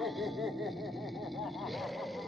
Ha